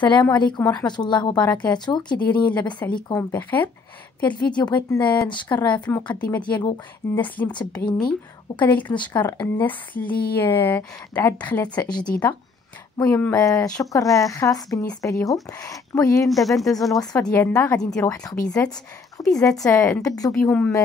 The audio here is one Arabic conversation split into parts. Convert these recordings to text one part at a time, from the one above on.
السلام عليكم ورحمة الله وبركاته. كي دايرين لاباس عليكم بخير. في هذا الفيديو بغيت نشكر في المقدمة ديالو الناس اللي متبعيني وكذلك نشكر الناس اللي آه، عاد دخلت جديدة. المهم آه، شكر خاص بالنسبة ليهم. المهم دابا ندوزو الوصفه ديالنا. غادي نديرو واحد الخبيزات. خبيزات آه، نبدلو بهم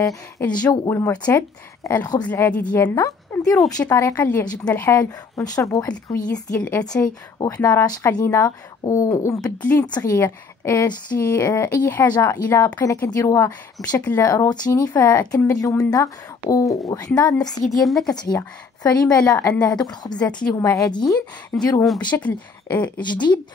الجو والمعتاد الخبز العادي ديالنا. نديروه بشي طريقة اللي عجبنا الحال ونشربوا واحد الكويس ديال الاتاي وحنا راشقه لينا ومبدلين التغيير. آه، شي آه، أي حاجة إلا بقينا كنديروها بشكل روتيني فكنملوا منها وحنا النفسية ديالنا كتعيا. فلما لا أن هذوك الخبزات اللي هما عاديين نديروهم بشكل آه، جديد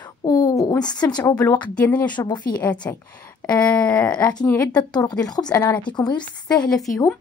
ونستمتعوا بالوقت ديالنا اللي نشربوا فيه اتاي آه كاينين عدة طرق ديال الخبز أنا غنعطيكم غير السهلة فيهم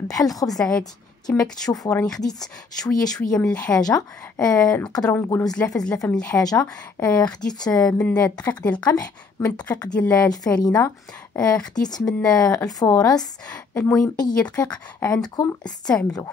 بحال الخبز العادي. كما كتشوفوا راني خديت شوية شوية من الحاجة. آه نقدروا نقولوا زلافة زلافة من الحاجة. آه خديت من الدقيق ديال القمح من الدقيق ديال الفارينة. خديت من الفورس المهم أي دقيق عندكم استعملوه.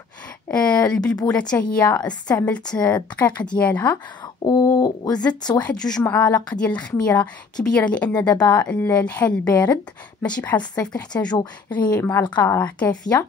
آه البلبولة حتى هي استعملت الدقيق ديالها وزدت واحد جوج معالق ديال الخميرة كبيرة لأن دابا الحال بارد. ماشي بحال الصيف كنحتاجو غير معلقة راه كافية.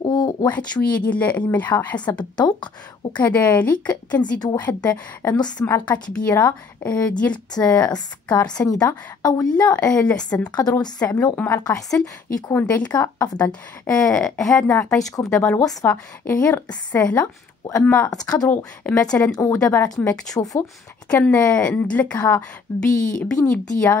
وواحد شوية ديال الملحة حسب الذوق. وكذلك كنزيدو واحد نص معلقة كبيرة آه، ديال السكر سنيدة أو لا آه، العسل. نقدروا نستعملوا معلقه عسل يكون ذلك أفضل. آه، هذا عطيتكم دابا الوصفة غير سهلة وأما تقدروا مثلا ودابا راه كما كتشوفوا كندلكها بين يديا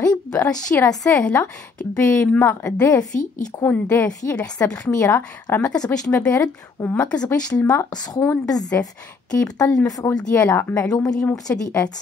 غير راه الشي راه ساهلة بماء دافي يكون دافي على حساب الخميرة. راه ما كتبغيش الماء بارد وما كتبغيش الماء سخون بزاف. كيبطل المفعول ديالها معلومه للمبتدئات.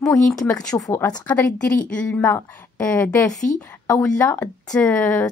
مهم كما كتشوفوا راه تقدري ديري الماء آه، دافي أو لا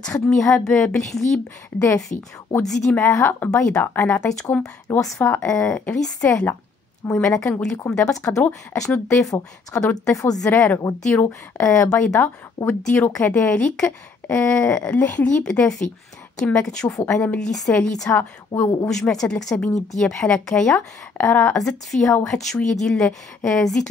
تخدميها بالحليب دافي وتزيدي معاها بيضة. أنا عطيتكم الوصفة آه، غير سهلة. المهم أنا كنقول لكم دابا تقدروا أشنو تضيفوا. تقدروا تضيفوا الزرارع وديروا آه، بيضة وديروا كذلك الحليب دافي. كما كتشوفوا أنا ملي ساليتها وجمعت هاد الكتاب بين يديا بحال هكايا راه زدت فيها واحد شوية ديال آه، زيت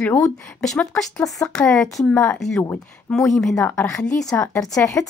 العود باش ما تبقاش تلصق آه، كما الأول. المهم هنا راه خليتها ارتاحت.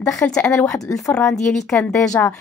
دخلت أنا لواحد الفران ديالي كان ديجا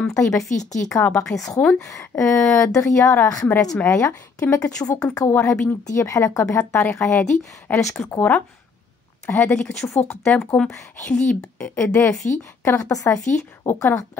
مطيبة فيه كيكه باقي سخون. آه، دغيا راه خمرات معايا. كما كتشوفوا كنكورها بين يديا بحال هكا بهذه الطريقة هذه على شكل كره هذا اللي كتشوفوه قدامكم حليب دافي كنغطسها فيه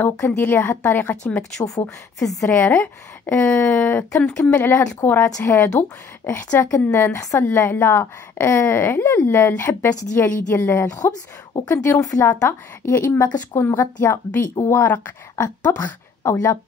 وكندير ليها هاد الطريقة كما كتشوفوا في الزرارع آه كنكمل على هاد الكرات هادو حتى كنحصل على آه على الحبات ديالي ديال الخبز. وكنديرهم في لاطه يا إما كتكون مغطية بورق الطبخ أولا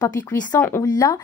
بابي كويسون ولا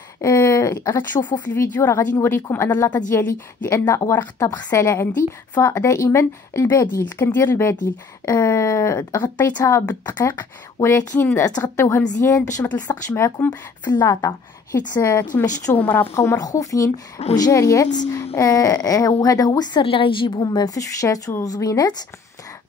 غتشوفوا في الفيديو راه غادي نوريكم أنا اللاطة ديالي لأن ورق الطبخ سالا عندي فدائما البديل كندير البديل. آه غطيتها بالدقيق ولكن تغطيوها مزيان باش ما تلصقش معكم في اللاطة. حيت آه كما شفتوهم راه بقاو مرخوفين وجاريات. آه وهذا هو السر اللي غيجيبهم فشفشات وزوينات.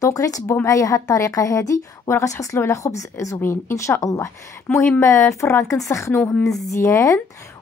دونك غير تبعوا معايا هاد الطريقة هادي وراه غتحصلوا على خبز زوين إن شاء الله. المهم الفران كنسخنوه مزيان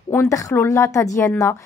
وندخلوا اللاطه ديالنا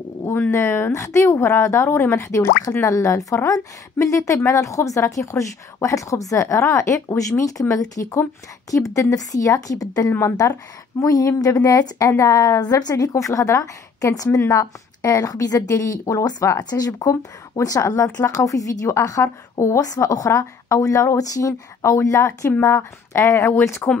ونحضيوه. راه ضروري ما نحضيو دخلنا الفران. ملي طيب معنا الخبز راه كيخرج واحد الخبز رائع وجميل كما قلت لكم. كيبدل النفسية كيبدل المنظر. المهم البنات أنا زربت عليكم في الهضرة. كنتمنى آه، الخبيزات ديالي والوصفة تعجبكم وإن شاء الله نتلاقاو في فيديو آخر ووصفة أخرى أو لا روتين أو لا كما آه، عولتكم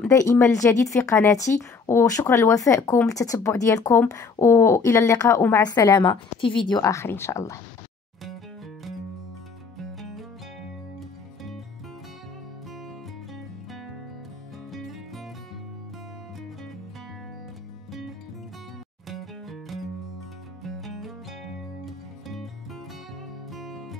دائما الجديد في قناتي. وشكرا لوفائكم التتبع ديالكم والى اللقاء ومع السلامة في فيديو آخر إن شاء الله.